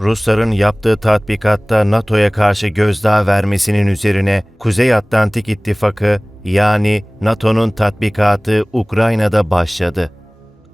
Rusların yaptığı tatbikatta NATO'ya karşı gözdağı vermesinin üzerine Kuzey Atlantik İttifakı yani NATO'nun tatbikatı Ukrayna'da başladı.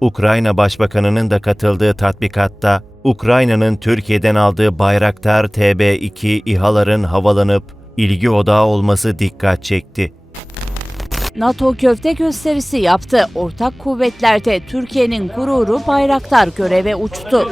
Ukrayna Başbakanı'nın da katıldığı tatbikatta Ukrayna'nın Türkiye'den aldığı Bayraktar TB2 İHA'ların havalanıp ilgi odağı olması dikkat çekti. NATO köfte gösterisi yaptı. Ortak kuvvetlerde Türkiye'nin gururu Bayraktar göreve uçtu.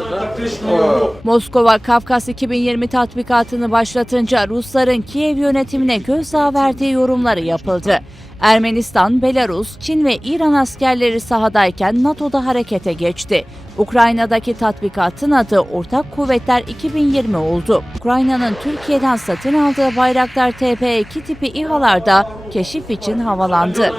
Moskova Kafkas 2020 tatbikatını başlatınca Rusların Kiev yönetimine gözdağı verdiği yorumları yapıldı. Ermenistan, Belarus, Çin ve İran askerleri sahadayken NATO'da harekete geçti. Ukrayna'daki tatbikatın adı Ortak Kuvvetler 2020 oldu. Ukrayna'nın Türkiye'den satın aldığı Bayraktar TP2 tipi İHA'larda keşif için havalandı.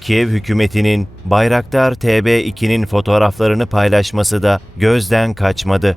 Kiev hükümetinin Bayraktar TB2'nin fotoğraflarını paylaşması da gözden kaçmadı.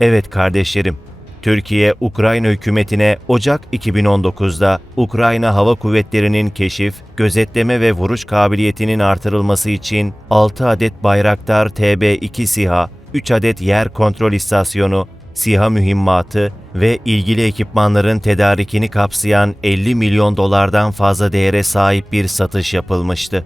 Evet kardeşlerim, Türkiye Ukrayna hükümetine Ocak 2019'da Ukrayna Hava Kuvvetleri'nin keşif, gözetleme ve vuruş kabiliyetinin artırılması için 6 adet Bayraktar TB2 SİHA, 3 adet yer kontrol istasyonu, SİHA mühimmatı ve ilgili ekipmanların tedarikini kapsayan 50 milyon dolardan fazla değere sahip bir satış yapılmıştı.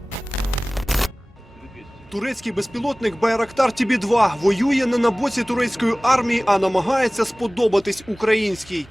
Турецький безпілотник Байрактар ТБ-2 воює не на боці турецької армії, а намагається сподобатись українській.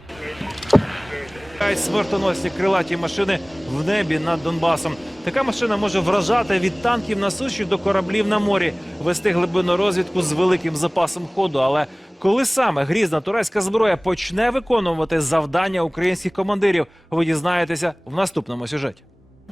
смертоносні крилаті машини в небі над Донбасом. Така машина може вражати від танків на суші до кораблів на морі, вести глибинну розвідку з великим запасом ходу. Але коли саме грізна турецька зброя почне виконувати завдання українських командирів, ви дізнаєтеся в наступному сюжеті.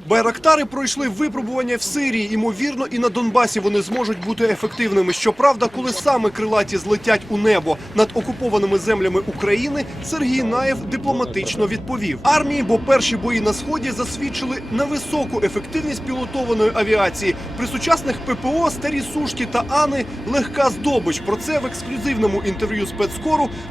Байрактари пройшли випробування в Сирії. Ймовірно, і на Донбасі вони зможуть бути ефективними. Щоправда, коли саме крилаті злетять у небо над окупованими землями України, Сергій Наєв дипломатично відповів армії, бо перші бої на сході засвідчили на високу ефективність пілотованої авіації. При сучасних ППО старі сушки та ани легка здобич. Про це в ексклюзивному інтерв'ю спецкору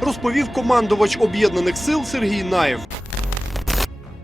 розповів командувач об'єднаних сил Сергій Наєв.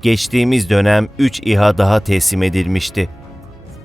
Geçtiğimiz dönem 3 İHA daha teslim edilmişti.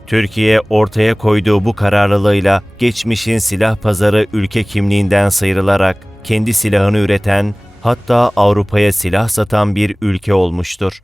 Türkiye ortaya koyduğu bu kararlılığıyla geçmişin silah pazarı ülke kimliğinden sıyrılarak kendi silahını üreten hatta Avrupa'ya silah satan bir ülke olmuştur.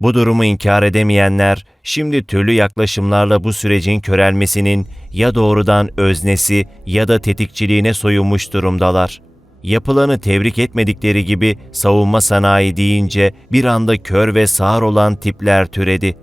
Bu durumu inkar edemeyenler şimdi türlü yaklaşımlarla bu sürecin körelmesinin ya doğrudan öznesi ya da tetikçiliğine soyunmuş durumdalar. Yapılanı tebrik etmedikleri gibi savunma sanayi deyince bir anda kör ve sağır olan tipler türedi.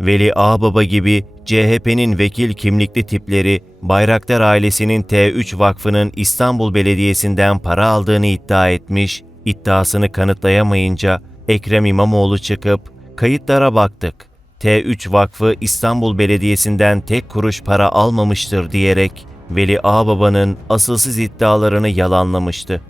Veli Ağbaba gibi CHP'nin vekil kimlikli tipleri Bayraktar ailesinin T3 Vakfı'nın İstanbul Belediyesi'nden para aldığını iddia etmiş, iddiasını kanıtlayamayınca Ekrem İmamoğlu çıkıp kayıtlara baktık. T3 Vakfı İstanbul Belediyesi'nden tek kuruş para almamıştır diyerek Veli Ağbaba'nın asılsız iddialarını yalanlamıştı.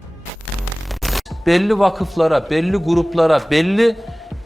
belli vakıflara, belli gruplara, belli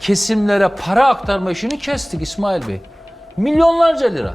kesimlere para aktarma işini kestik İsmail Bey. Milyonlarca lira.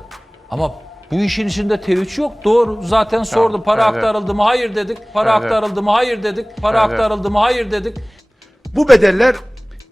Ama bu işin içinde T3 yok. Doğru. Zaten sordum. Para evet. aktarıldı mı? Hayır dedik. Para Evet. aktarıldı mı? Hayır dedik. Para Evet. aktarıldı mı? Hayır dedik. Bu bedeller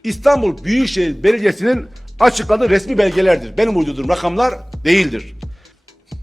İstanbul Büyükşehir Belediyesi'nin açıkladığı resmi belgelerdir. Benim uydurduğum rakamlar değildir.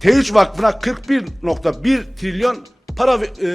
T3 Vakfı'na 41.1 trilyon para e,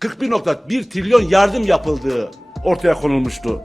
41.1 trilyon yardım yapıldığı ortaya konulmuştu.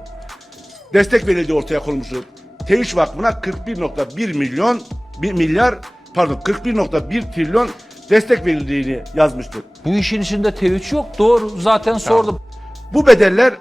Destek verildiği ortaya konulmuştu. T3 Vakfı'na 41.1 milyon 1 milyar pardon 41.1 trilyon destek verildiğini yazmıştı. Bu işin içinde T3 yok. Doğru. Zaten sordum. Bu bedeller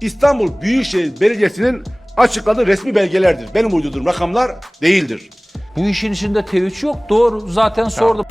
İstanbul Büyükşehir Belediyesi'nin açıkladığı resmi belgelerdir. Benim uydurduğum rakamlar değildir. Bu işin içinde T3 yok. Doğru. Zaten sordum.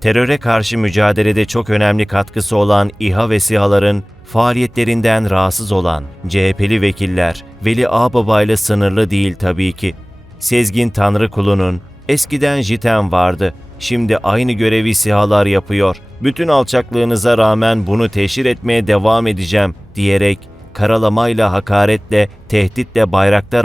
Teröre karşı mücadelede çok önemli katkısı olan İHA ve SİHA'ların faaliyetlerinden rahatsız olan CHP'li vekiller Veli Ağbaba ile sınırlı değil tabii ki. Sezgin Tanrıkulu'nun eskiden JITEM vardı, şimdi aynı görevi SİHA'lar yapıyor. Bütün alçaklığınıza rağmen bunu teşhir etmeye devam edeceğim diyerek karalamayla, hakaretle, tehditle Bayraktar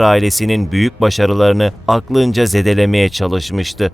ailesinin büyük başarılarını aklınca zedelemeye çalışmıştı.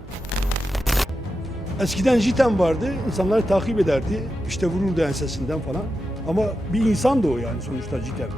Eskiden JITEM vardı, insanları takip ederdi, işte vururdu ensesinden falan. Ama bir insan da o yani sonuçta JITEM.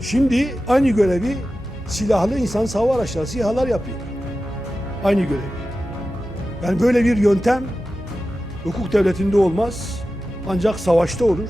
Şimdi aynı görevi silahlı insan hava araçları, SİHA'lar yapıyor. Aynı görevi. Yani böyle bir yöntem hukuk devletinde olmaz, ancak savaşta olur.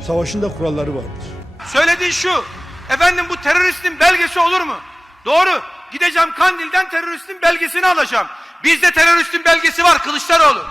Savaşın da kuralları vardır. Söylediğin şu. Efendim bu teröristin belgesi olur mu? Doğru. Gideceğim Kandil'den teröristin belgesini alacağım. Bizde teröristin belgesi var Kılıçdaroğlu.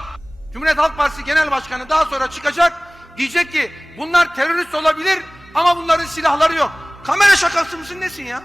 Cumhuriyet Halk Partisi Genel Başkanı daha sonra çıkacak. Diyecek ki bunlar terörist olabilir ama bunların silahları yok. Kamera şakası mısın nesin ya?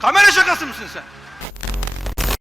Kamera şakası mısın sen?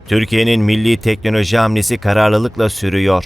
Türkiye'nin milli teknoloji hamlesi kararlılıkla sürüyor.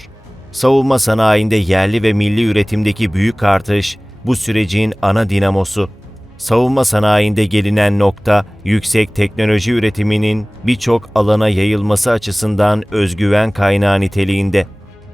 Savunma sanayinde yerli ve milli üretimdeki büyük artış bu sürecin ana dinamosu. Savunma sanayinde gelinen nokta yüksek teknoloji üretiminin birçok alana yayılması açısından özgüven kaynağı niteliğinde.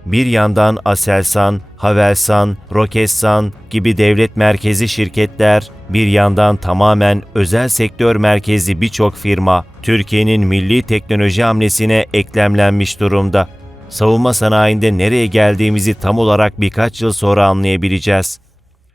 Bir yandan Aselsan, Havelsan, Roketsan gibi devlet merkezi şirketler, bir yandan tamamen özel sektör merkezi birçok firma Türkiye'nin milli teknoloji hamlesine eklemlenmiş durumda. Savunma sanayinde nereye geldiğimizi tam olarak birkaç yıl sonra anlayabileceğiz.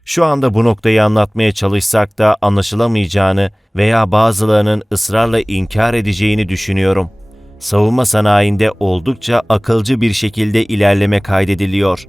Şu anda bu noktayı anlatmaya çalışsak da anlaşılamayacağını veya bazılarının ısrarla inkar edeceğini düşünüyorum. Savunma sanayinde oldukça akılcı bir şekilde ilerleme kaydediliyor.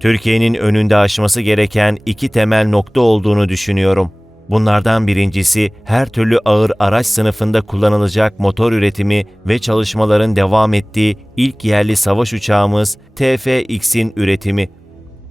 Türkiye'nin önünde aşması gereken iki temel nokta olduğunu düşünüyorum. Bunlardan birincisi her türlü ağır araç sınıfında kullanılacak motor üretimi ve çalışmaların devam ettiği ilk yerli savaş uçağımız TFX'in üretimi.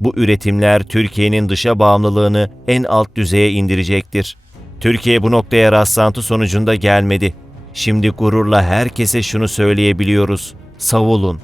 Bu üretimler Türkiye'nin dışa bağımlılığını en alt düzeye indirecektir. Türkiye bu noktaya rastlantı sonucunda gelmedi. Şimdi gururla herkese şunu söyleyebiliyoruz. Savulun.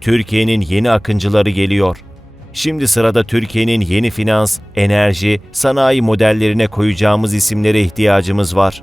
Türkiye'nin yeni akıncıları geliyor. Şimdi sırada Türkiye'nin yeni finans, enerji, sanayi modellerine koyacağımız isimlere ihtiyacımız var.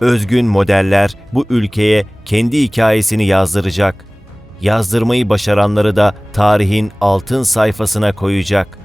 Özgün modeller bu ülkeye kendi hikayesini yazdıracak. Yazdırmayı başaranları da tarihin altın sayfasına koyacak.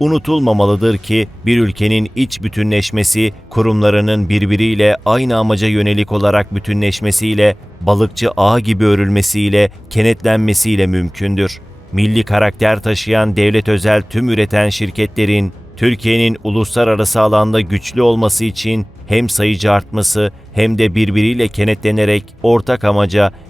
Unutulmamalıdır ki bir ülkenin iç bütünleşmesi, kurumlarının birbiriyle aynı amaca yönelik olarak bütünleşmesiyle, balıkçı ağ gibi örülmesiyle, kenetlenmesiyle mümkündür. Milli karakter taşıyan devlet özel tüm üreten şirketlerin Türkiye'nin uluslararası alanda güçlü olması için hem sayıcı artması hem de birbiriyle kenetlenerek ortak amaca,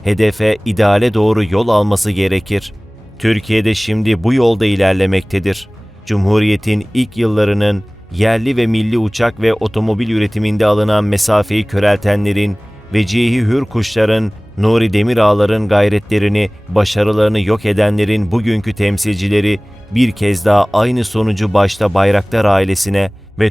hedefe, ideale doğru yol alması gerekir. Türkiye'de şimdi bu yolda ilerlemektedir. Cumhuriyet'in ilk yıllarının yerli ve milli uçak ve otomobil üretiminde alınan mesafeyi köreltenlerin, vecihi hür kuşların, Nuri Demirağlar'ın gayretlerini, başarılarını yok edenlerin bugünkü temsilcileri bir kez daha aynı sonucu başta Bayraktar ailesine ve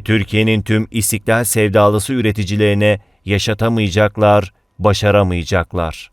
Türkiye'nin tüm istiklal sevdalısı üreticilerine yaşatamayacaklar, başaramayacaklar.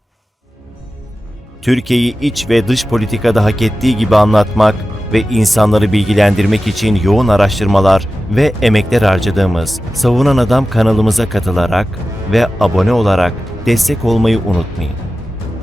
Türkiye'yi iç ve dış politikada hak ettiği gibi anlatmak ve insanları bilgilendirmek için yoğun araştırmalar ve emekler harcadığımız Savunan Adam kanalımıza katılarak ve abone olarak destek olmayı unutmayın.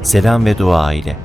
Selam ve dua ile.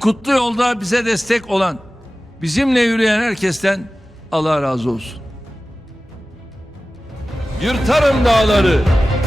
Kutlu yolda bize destek olan, bizimle yürüyen herkesten Allah razı olsun. Yırtarım dağları,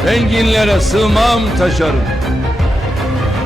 enginlere sığmam taşarım.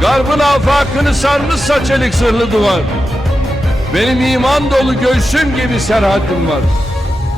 Garbın afakını sarmışsa çelik sırlı duvar. Benim iman dolu göğsüm gibi serhatim var.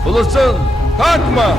Ulusun kalkma,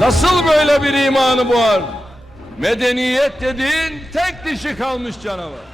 nasıl böyle bir imanı boğar? Medeniyet dediğin tek dişi kalmış canavar.